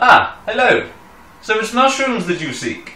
Ah, hello. So it's mushrooms that you seek?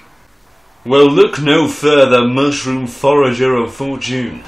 Well, look no further, mushroom forager of fortune.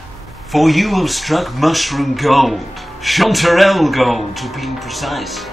For you have struck mushroom gold, chanterelle gold to be precise.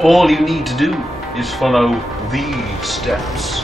All you need to do is follow these steps.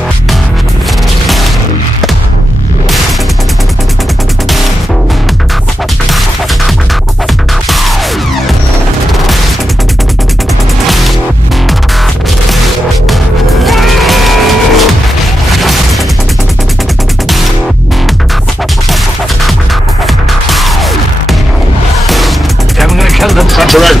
Them, Chanterelle!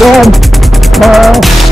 One, now,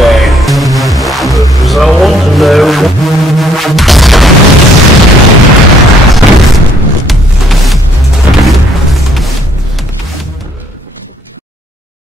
day.